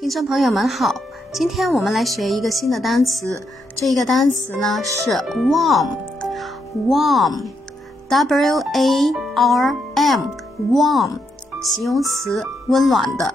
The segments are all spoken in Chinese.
听众朋友们好，今天我们来学一个新的单词。这一个单词呢是 warm，warm，w a r m，warm，形容词，温暖的。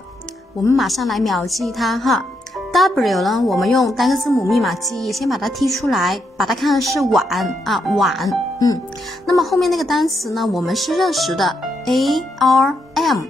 我们马上来秒记它哈。W 呢，我们用单个字母密码记忆，先把它踢出来，把它看的是碗啊碗，嗯。那么后面那个单词呢，我们是认识的 a r m。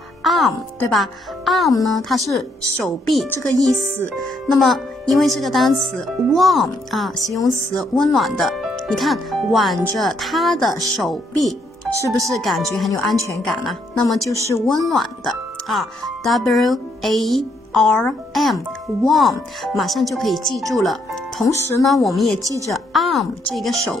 Arm 对吧？arm 呢，它是手臂这个意思。那么因为这个单词 warm 啊，形容词温暖的，你看挽着他的手臂，是不是感觉很有安全感呢？那么就是温暖的啊，w a r m warm，马上就可以记住了。同时呢，我们也记着 arm 这个手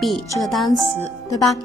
臂这个单词，对吧？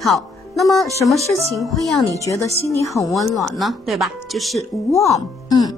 好。那么什么事情会让你觉得心里很温暖呢？对吧？就是 warm。嗯，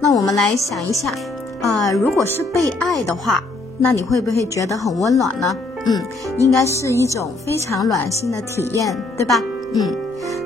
那我们来想一下啊，如果是被爱的话，那你会不会觉得很温暖呢？嗯，应该是一种非常暖心的体验，对吧？嗯，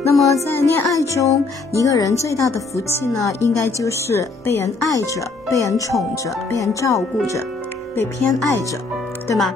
那么在恋爱中，一个人最大的福气呢，应该就是被人爱着、被人宠着、被人照顾着、被偏爱着。对吗？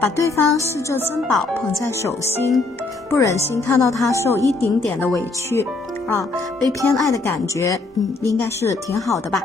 把对方视作珍宝捧在手心，不忍心看到他受一丁点的委屈啊，被偏爱的感觉，嗯，应该是挺好的吧？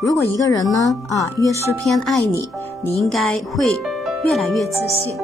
如果一个人呢，啊，越是偏爱你，你应该会越来越自信。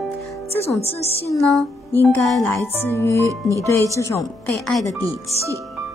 这种自信呢，应该来自于你对这种被爱的底气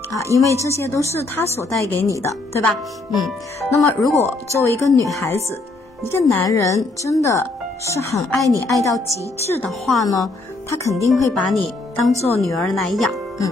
啊，因为这些都是他所带给你的，对吧？嗯，那么如果作为一个女孩子，一个男人真的是很爱你，爱到极致的话呢，他肯定会把你当做女儿来养。嗯，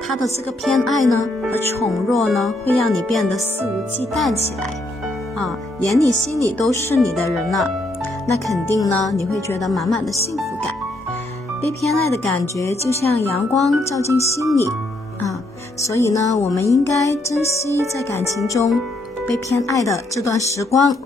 他的这个偏爱呢和宠弱呢，会让你变得肆无忌惮起来。啊，眼里心里都是你的人了，那肯定呢你会觉得满满的幸福感。被偏爱的感觉就像阳光照进心里啊，所以呢，我们应该珍惜在感情中被偏爱的这段时光。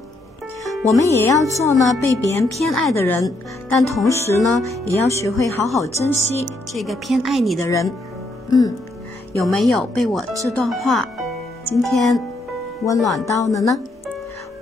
我们也要做呢被别人偏爱的人，但同时呢，也要学会好好珍惜这个偏爱你的人。嗯，有没有被我这段话今天温暖到了呢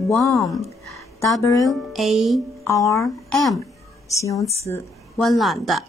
？Warm，W A R M，形容词，温暖的。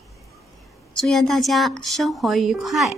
祝愿大家生活愉快。